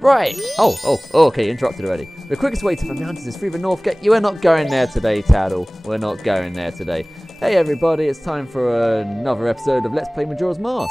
Right. Oh, oh, oh, okay, interrupted already. The quickest way to the mountains is through the North Gate. You are not going there today, Tatl. We're not going there today. Hey, everybody, it's time for another episode of Let's Play Majora's Mask.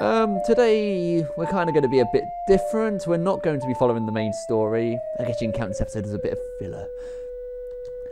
Um, today we're kind of going to be a bit different. We're not going to be following the main story. I guess you can count this episode as a bit of filler.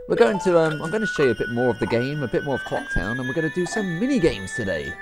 We're going to, um, I'm going to show you a bit more of the game, a bit more of Clocktown, and we're going to do some mini games today.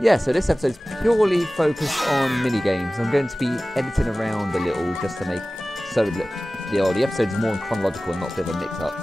Yeah, so this episode is purely focused on mini games. I'm going to be editing around a little just to make so that the, oh, the episode's more chronological and not a bit of a mix up.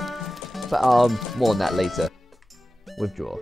But um, more on that later. Withdraw.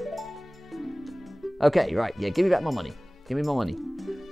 Okay, right, yeah, give me back my money. Give me my money.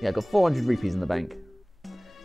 Yeah, I've got 400 rupees in the bank.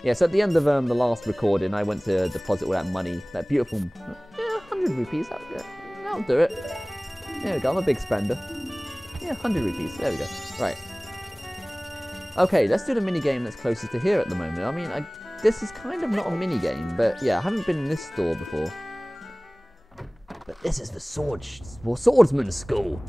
Yeah, so at the end of um, the last recording, I went to deposit all that money, that beautiful, yeah, 100 rupees, that, yeah, that'll do it. There we go, I'm a big spender. Yeah, 100 rupees, there we go. Right. Okay, let's do the mini game that's closest to here at the moment. I mean, I, this is kind of not a mini game, but yeah, I haven't been in this store before. But this is the sword, well, swordsman school.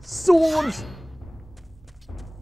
Swords!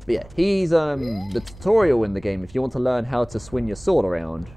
But yeah, he's um, the tutorial in the game if you want to learn how to swing your sword around.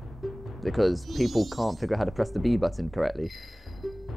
Because people can't figure out how to press the B button correctly.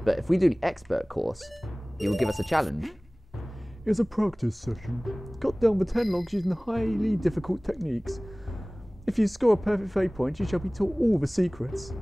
But if we do the expert course, he will give us a challenge. It's a practice session. Cut down the 10 logs using highly difficult techniques. If you score a perfect fate point, you shall be taught all the secrets.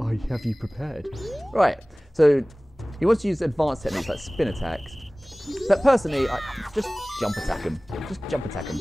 I have you prepared. Right, so he wants to use advanced techniques like spin attacks. But personally, I just jump attack him. Just jump attack him.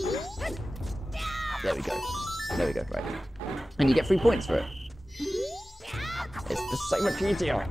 There we go. There we go, right. And you get three points for it. It's just so much easier.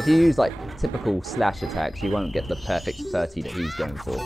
If you use like typical slash attacks, you won't get the perfect 30 that he's going for.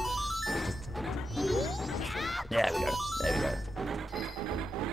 Just... There we go. There we go.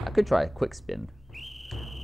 I could try a quick spin,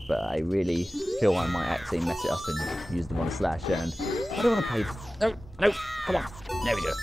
but I really feel I might actually mess it up and use the one slash and I don't want to play. No, no, come on. There we go.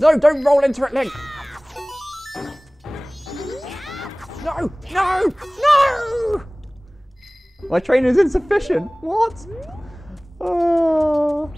No, don't roll into it, Link. No, no, no! My training is insufficient. What? Oh.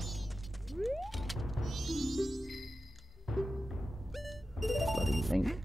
Bloody Link.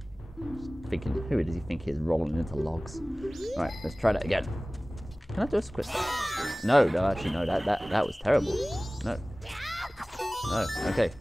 Thinking, who does he think he is rolling into logs? All right, let's try that again. Can I do a quick No, no, actually, no, that, that, that was terrible. No. No, okay.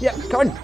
Yeah, come on.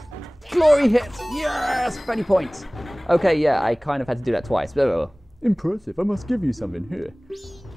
Glory hit. Yes, 30 points. Okay, yeah, I kind of had to do that twice. Impressive. I must give you something here.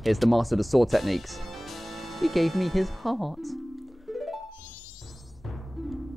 Here's the master of the sword techniques. He gave me his heart.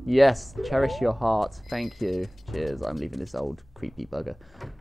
Yes, cherish your heart. Thank you. Cheers. I'm leaving this old creepy bugger.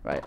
Right.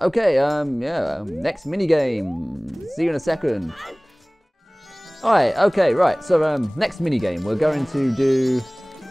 Okay, um, yeah, um, next mini game. See you in a second. Alright, okay, right. So, um, next mini game, we're going to do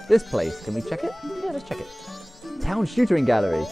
this place. Can we check it? Yeah, let's check it. Town Shooting Gallery.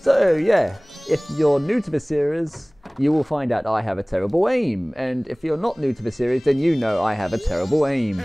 So, yeah, if you're new to the series, you will find out I have a terrible aim. And if you're not new to the series, then you know I have a terrible aim.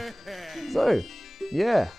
So, yeah,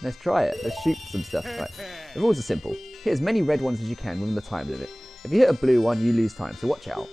let's try it. Let's shoot some stuff. Right. The rules are simple. Hit as many red ones as you can within the time limit. If you hit a blue one, you lose time, so watch out.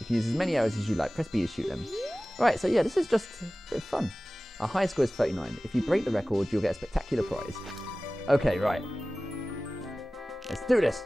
You can use as many arrows as you like. Press B to shoot them. Right, so yeah, this is just a bit of fun. Our highest score is 39. If you break the record, you'll get a spectacular prize. Okay, right. Let's do this.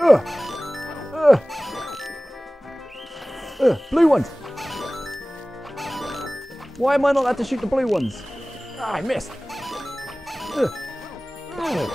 Ugh. Ugh. Ugh. Blue ones. Why am I not allowed to shoot the blue ones? Ah, I missed. Ugh. Ugh.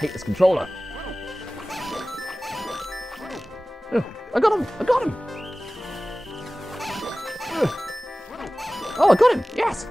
Hate this controller. I got him! I got him! Oh, I got him! Yes!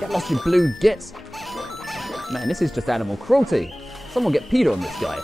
Get lost, you blue gits! Man, this is just animal cruelty. Someone get PETA on this guy.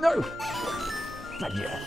no! Fudge yeah.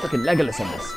Freaking Legolas on this.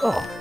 Oh.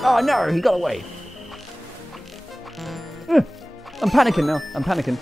Oh no, he got away. Hmm. I'm panicking now. I'm panicking.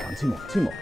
Come two more, two more.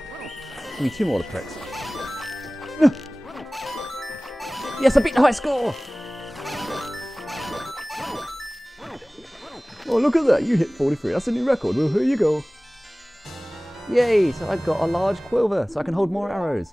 Give me two more of the pricks. Hmm. yes, I beat the high score! Oh, look at that. You hit 43. That's a new record. Well, here you go. Yay, so I've got a large quiver, so I can hold more arrows.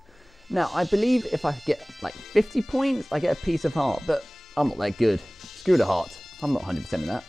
Now, I believe if I get like 50 points, I get a piece of heart, but I'm not that good. Screw the heart. I'm not 100% in that.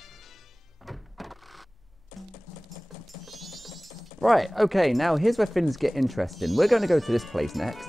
Right, okay, now here's where things get interesting. We're going to go to this place next.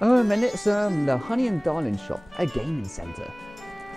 Um, and it's um, the Honey and Darling Shop, a gaming centre.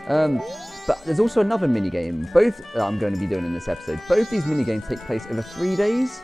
Um, but there's also another mini game. Both that I'm going to be doing in this episode. Both these mini games take place over three days,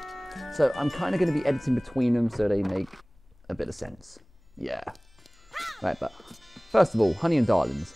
so I'm kind of going to be editing between them so they make a bit of sense. Yeah. Right, but first of all, Honey and Darlings.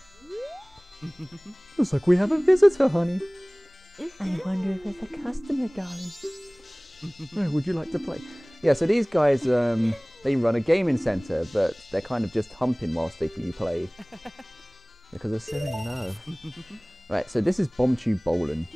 Looks like we have a visitor, honey. I wonder if it's a customer, darling. Oh, would you like to play? Yeah, so these guys, um, they run a gaming centre, but they're kind of just humping whilst they you play. Because they're so in love. right, so this is Bombchu Bowling.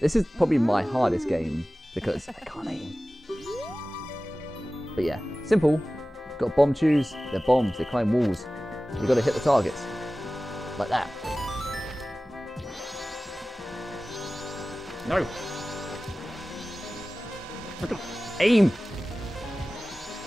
This is probably my hardest game because I can't aim. But yeah, simple. Got Bombchus, they're bombs, they climb walls. You've gotta hit the targets. Like that. No! Aim!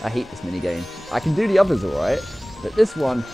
I hate this mini game. I can do the others alright, but this one,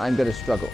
I'm gonna struggle.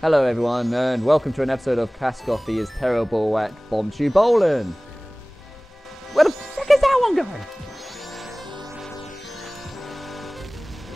Hello everyone, and welcome to an episode of Caskofi is terrible at Bombchu Bowling. Going?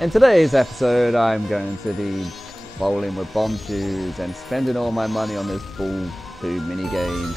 In today's episode, I'm going to be bowling with Bombchus and spending all my money on this ball tube mini game.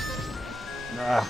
Ah.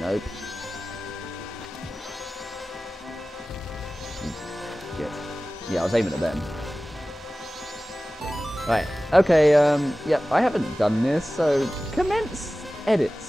Nope. Shit. Yeah, I was aiming at them. Right. Okay. Um. Yep. I haven't done this, so commence edits.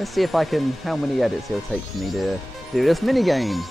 Let's see if I can. How many edits it'll take for me to do this mini game.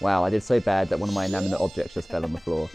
Wow, I did so bad that one of my inanimate objects just fell on the floor.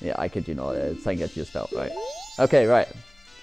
Yeah, I could you not. It's that you just felt, right? Okay, right.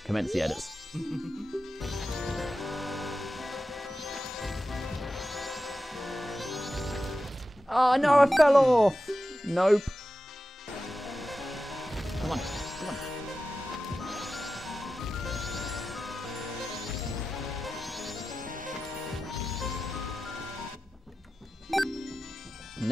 Commence the edits. oh no, I fell off! Nope. Come on, come on.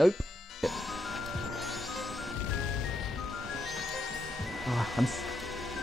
Nope. Ah, I'm. S-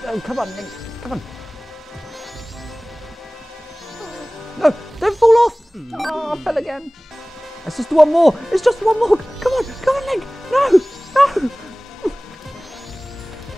oh, come on, Nick. Come on. No, don't fall off. Oh, I fell again. It's just one more. It's just one more. Come on, come on, Link. No, no.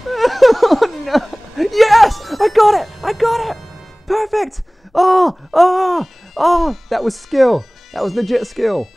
oh no. Yes, I got it. I got it. Perfect. Oh, oh, oh. That was skill. That was legit skill.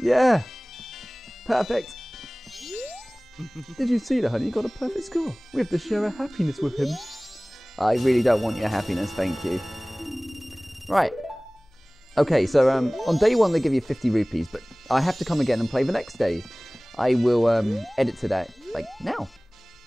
Yeah. Perfect. Did you see that, honey? You got a perfect score. We have to share our happiness with him. I really don't want your happiness, thank you. Right. Okay, so um, on day one they give you 50 rupees, but I have to come again and play the next day. I will um, edit to that, like, now.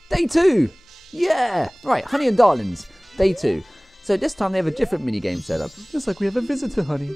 Day two! Yeah! Right, Honey and Darlings, day two. So this time they have a different minigame set up. just like we have a visitor, honey.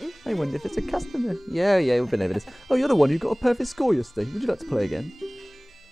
Hmm? I wonder if it's a customer. Yeah, yeah, we've been over this. Oh, you're the one who got a perfect score yesterday. Would you like to play again?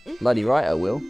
Hmm? Bloody right, I will.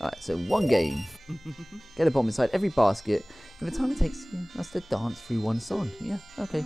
Alright, so one game. Get a bomb inside every basket. In the time it takes you, us to dance through one song. Yeah, okay.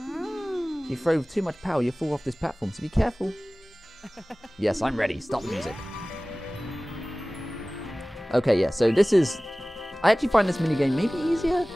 If you throw with too much power, you fall off this platform, so be careful. yes, I'm ready. Stop the music. Okay, yeah, so this is... I actually find this minigame maybe easier.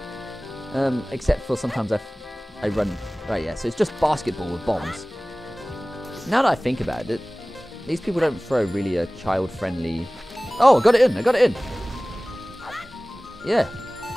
Um, except for sometimes I, I run... Right, yeah, so it's just basketball with bombs. Now that I think about it, these people don't throw really a child-friendly... Oh, I got it in, I got it in. Yeah,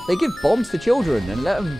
they give bombs to children and let them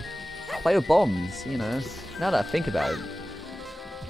play with bombs, you know. Now that I think about it.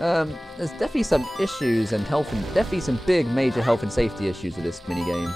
Um, there's definitely some issues and health and definitely some big major health and safety issues with this minigame.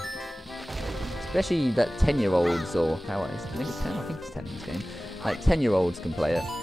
Especially that 10 year olds or how I think it's 10, I think it's 10 in this game. Like 10 year olds can play it.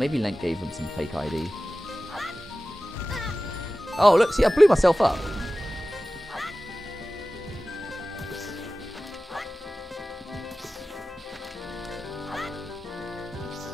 Maybe Link gave him some fake ID. Oh, look, see, I blew myself up.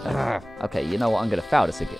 Ah, okay, you know what? I'm going to foul this again.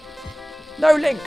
No, Link!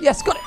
Yes, got it!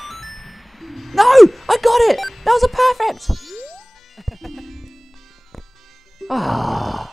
No! I got it! That was a perfect! Ah.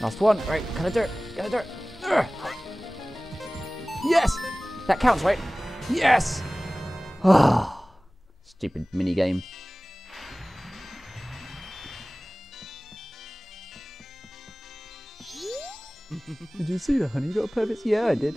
Last one. Right, can I do it? Can I do it? Ugh. Yes! That counts, right? Yes! Ah. Stupid mini game. Did you see that, honey? You got a perfect. Yeah, I did.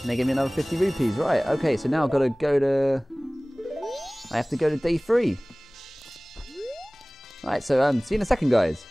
And they gave me another 50 rupees. Right, okay, so now I've got to go to... I have to go to day three. Right, so um, see you in a second, guys.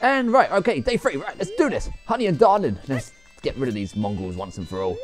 And right, okay, day three. Right, let's do this. Honey and darling. Let's get rid of these Mongols once and for all.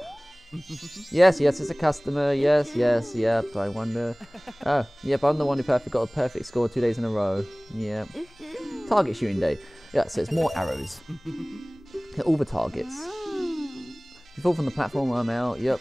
yes, yes, it's a customer. Yes, yes, yep. I wonder. Oh, yep, I'm the one who perfect got a perfect score two days in a row. Yep. Target shooting day. Yeah, so it's more arrows. Hit all the targets. You fall from the platform, I'm out. Yep.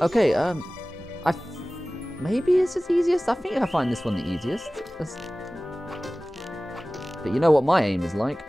Okay, um, I maybe this is easiest. I think I find this one the easiest. That's- But you know what my aim is like.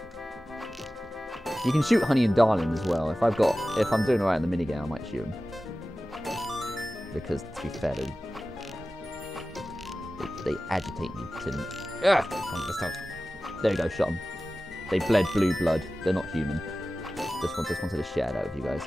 You can shoot Honey and Darling as well. If I've got, if I'm doing alright in the minigame, I might shoot them. Because to be fair, they, they, agitate me to. Yeah. There you go, shot them. They bled blue blood. They're not human. Just want, just wanted to share that with you guys.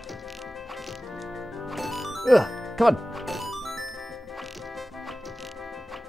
Ugh, come on.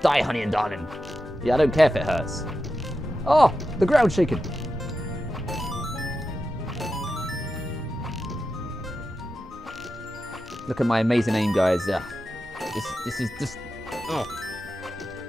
Die, honey and darling. Yeah, I don't care if it hurts. Oh, the ground's shaking. Look at my amazing aim, guys. Uh, this, this is just... Oh.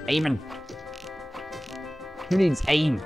Aiming. Who needs aim?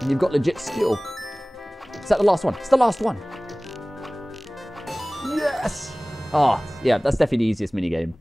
And you've got legit skill. Is that the last one? It's the last one. Yes! Oh, yeah, that's definitely the easiest minigame.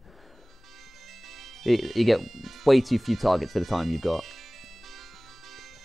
You, you get way too few targets for the time you've got.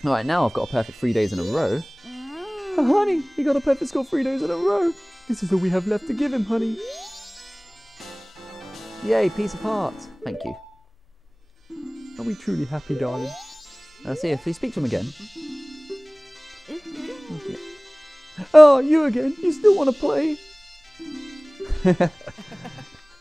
Alright, now I've got a perfect three days in a row. Mm. Oh, honey, he got a perfect score three days in a row. This is all we have left to give him, honey. Yay, piece of heart. Thank you. Are we truly happy, darling? Let's see if we speak to him again. Mm-hmm. Oh, you again? You still want to play?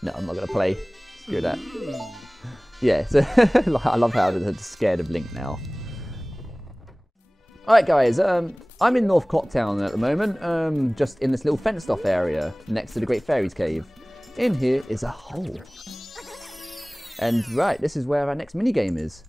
No, I'm not going to play. Screw that. Mm. Yeah, so I love how they're scared of Link now. Alright guys, um, I'm in North Clocktown at the moment, um, just in this little fenced off area next to the Great Fairies Cave. In here is a hole. And right, this is where our next minigame is.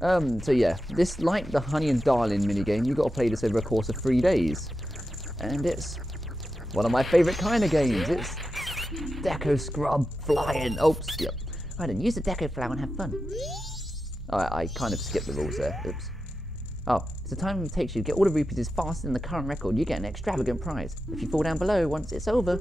Um, so yeah, this, like the Honey and Darling minigame, you've got to play this over a course of three days. And it's one of my favourite kind of games. It's Deku Scrub Flying. Oops, yep. Right then, use the Deku Flower and have fun. I, I kind of skipped the rules there. Oops. Oh, it's the time it takes you to get all the rupees is faster than the current record. You get an extravagant prize. If you fall down below once it's over.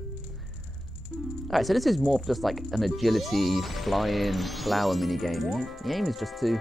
Alright, so this is more just like an agility, flying, flower mini game. The aim is just to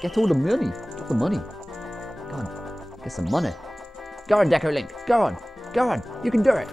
get all the money. Get the money. Go on, get some money. Go on, Deku Link. Go on. Go on. You can do it.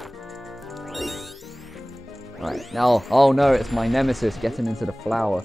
Right, now, oh no, it's my nemesis getting into the flower.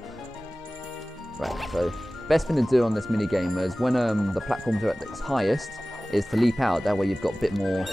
Right, so best thing to do on this mini game is when um, the platforms are at its highest, is to leap out. That way you've got a bit more,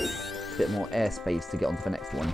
bit more airspace to get onto the next one.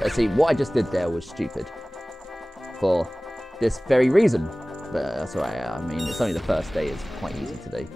Let's see, what I just did there was stupid. For this very reason. But that's alright, I mean, it's only the first day, it's quite easy today.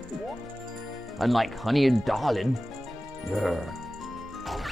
Unlike Honey and Darling. Yeah.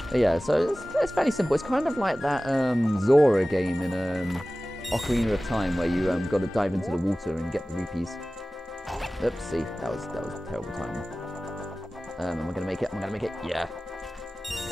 But yeah, so it's, it's fairly simple. It's kind of like that um, Zora game in um, Ocarina of Time where you um, got to dive into the water and get the rupees. Oopsie, that was that was a terrible time. Um, am I gonna make it? Am I gonna make it? Yeah.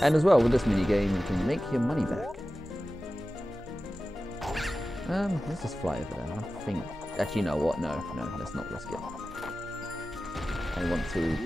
And as well with this mini game, you can make your money back. Um, let's just fly over there. I think. Actually, you know what? No, no, let's not risk it. I want to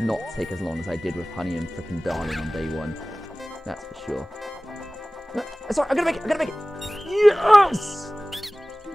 not take as long as I did with Honey and frickin' Darling on day one. That's for sure. No, sorry, I'm gonna make it, I'm gonna make it! Yes!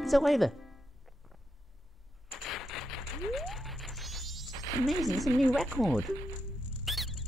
It's a waiver. Amazing, it's a new record.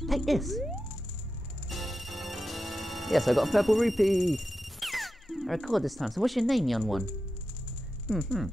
Take this. Yes, I got a purple rupee. I record this time. So what's your name, young one? Hmm.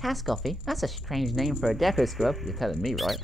Caskofi? That's a strange name for a Deku Scrub. You're telling me, right?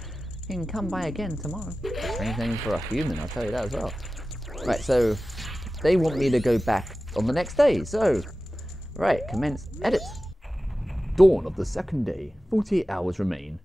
You can come by again tomorrow. Strange name for a human, I'll tell you that as well. Right, so they want me to go back on the next day. So, right, commence edit. Dawn of the second day. 48 hours remain.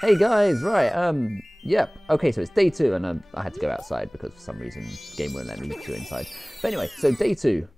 Hey guys, right, um, yep. Okay, so it's day two, and um, I had to go outside because for some reason game won't let me go inside. But anyway, so day two.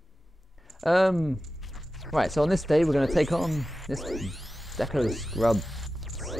Um, right, so on this day we're going to take on this Deku Scrub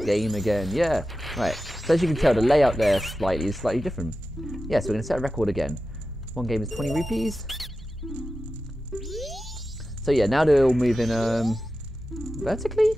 game again. Yeah, right. So as you can tell, the layout there slightly is slightly different. Yeah, so we're going to set a record again. One game is 20 rupees. So yeah, now they're all moving um, vertically.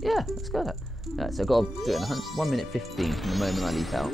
Yeah, let's go that. Right, so I've got to do it in 1 minute 15 from the moment I leap out.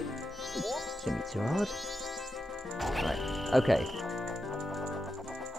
Shouldn't be too hard. Right, okay.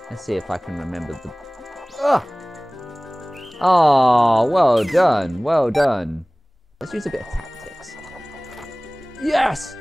Let's see if I can remember the... Ah! Oh, well done, well done. Let's use a bit of tactics. Yes!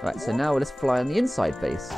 Right, so now let's fly on the inside base.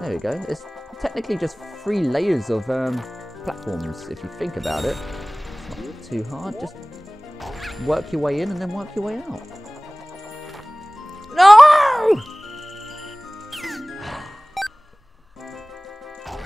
There we go. It's technically just three layers of um, platforms, if you think about it. It's not too hard. Just work your way in and then work your way out. No!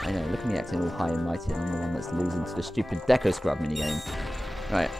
I know, look at me acting all high and mighty and I'm the one that's losing to the stupid Deku Scrub minigame. Right.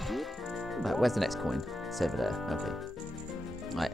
Right, where's the next coin? It's over there. Okay. Right.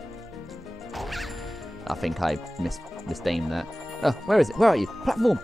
I think I mis misnamed that. Oh, where is it? Where are you? Platform!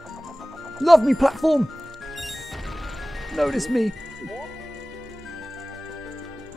Love me, platform! Notice me!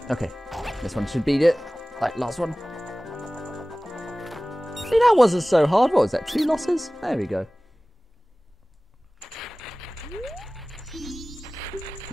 Okay, this one should beat it. Like last one. See, that wasn't so hard. What was that? Two losses? There we go.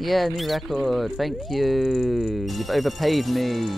Yeah, new record. Thank you. You've overpaid me.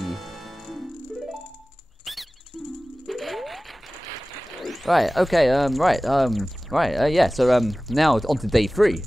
Right, okay, um, right, um, right, uh, yeah, so, um, now on to day three.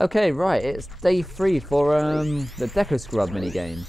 Okay, right, it's day three for, um, the Deku Scrub minigame.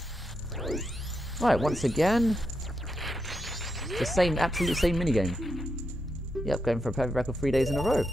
Right, once again, the same, absolute same minigame. Yep, going for a perfect record three days in a row.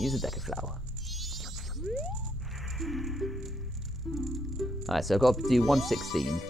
Use a Deku Flower. Alright, so I've got to do 116.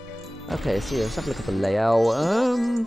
Okay, so let's have a look at the layout. Um,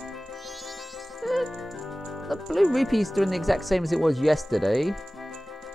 the blue rupee's doing the exact same as it was yesterday.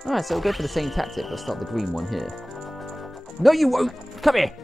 Alright, so we'll go for the same tactic. Let's start the green one here. No, you won't! Come here!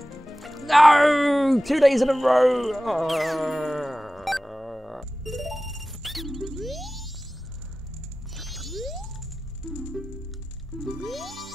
No! Two days in a row!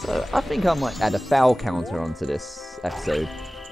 So I think I might add a foul counter onto this episode.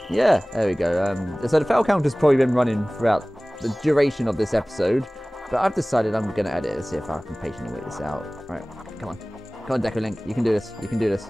Yeah, there we go. Um, so the foul counter's probably been running throughout the duration of this episode. But I've decided I'm going to edit it and see if I can patiently wait this out. Alright, come on. Come on, Deku Link. You can do this. You can do this.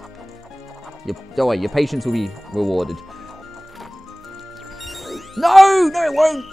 Don't worry, your patience will be rewarded. No! No, it won't!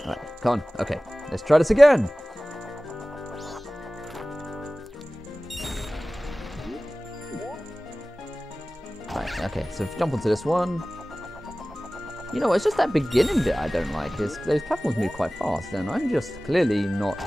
Alright, come on. Okay, let's try this again. Okay, so jump onto this one. You know, it's just that beginning bit I don't like. Is those platforms move quite fast, and I'm just clearly not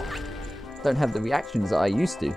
don't have the reactions that I used to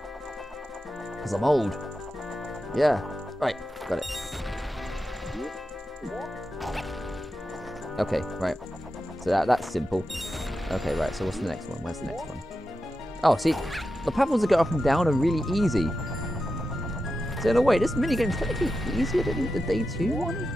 because I'm old. Yeah, right, got it. Okay, right. So that that's simple. Okay, right. So what's the next one? Where's the next one? Oh, see, the platforms that go up and down are really easy. In a way, this minigame's technically easier than the day two one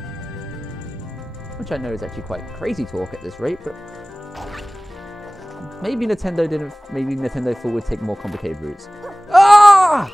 which I know is actually quite crazy talk at this rate, but maybe Nintendo didn't. Maybe Nintendo thought would take more complicated routes. Ah!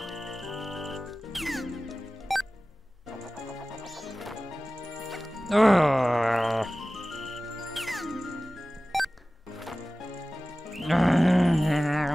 Ah!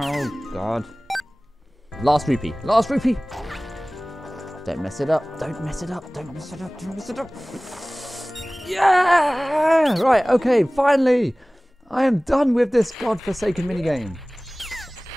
Oh God! Last rupee. Last rupee. Don't mess it up. Don't mess it up. Don't mess it up. Don't mess it up. Yeah! Right, okay, finally! I am done with this godforsaken minigame.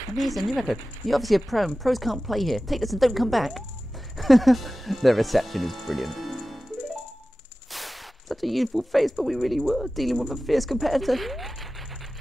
Amazing, new record. You're obviously a pro, and pros can't play here. Take this and don't come back. the reception is brilliant. such a youthful face, but we really were dealing with a fierce competitor.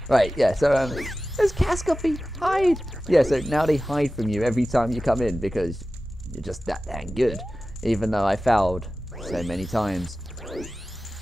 Right, yeah, so, um, there's Caskofi, hide! Yeah, so now they hide from you every time you come in because you're just that dang good, even though I fouled so many times.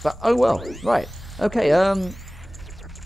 But, oh well, right, okay, um,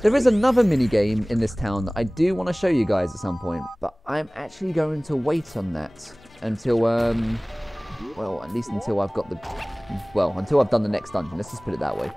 there is another mini game in this town that I do want to show you guys at some point, but I'm actually going to wait on that until, um, well, at least until I've got the, well, until I've done the next dungeon. Let's just put it that way.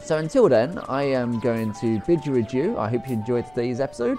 So until then, I am going to bid you adieu. I hope you enjoyed today's episode.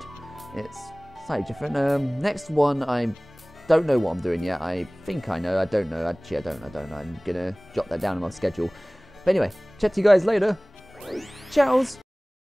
It's slightly different. Um, next one, I don't know what I'm doing yet. I think I know. I don't know. Actually, I don't. I don't. I'm gonna jot that down in my schedule. But anyway, chat to you guys later. Ciao.